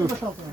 Boşaltın.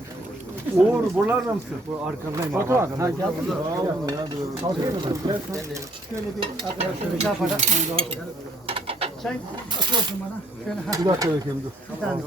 Uğur buralarda mısın? Bu arkandayım abi. Batuhan, ha geldin mi? Kalkıyor musun? Gel sen. Şöyle bir arkadaşlar bir şey yapalım. Sen atıyorsun bana. Şöyle. Bir dakika bakayım dur. Bir tane.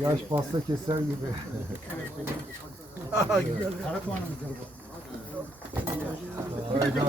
Yaş pasta keser gibi. Karakoğan'ımız bu. Hayda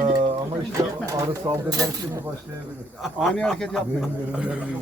ama işte arı saldırıları şimdi başlayabilir. Ani hareket yapmayın.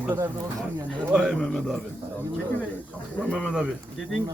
Bu kadar da olsun yani. Vay Mehmet abi. Vay Mehmet abi. Dediğin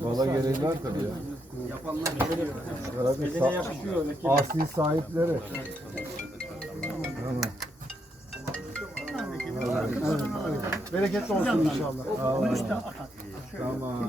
Valla gelirler tabii ya. Yapanlar Eline yakışıyor. Asi sahipleri. Bereketli olsun inşallah. Tamam.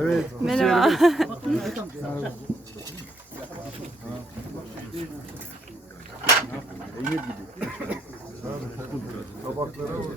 Evet. Merhaba. Tabaklara bak.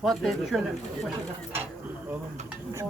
Fuat Bey şöyle başa kadar.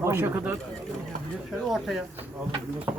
Başa kadar Şöyle ortaya.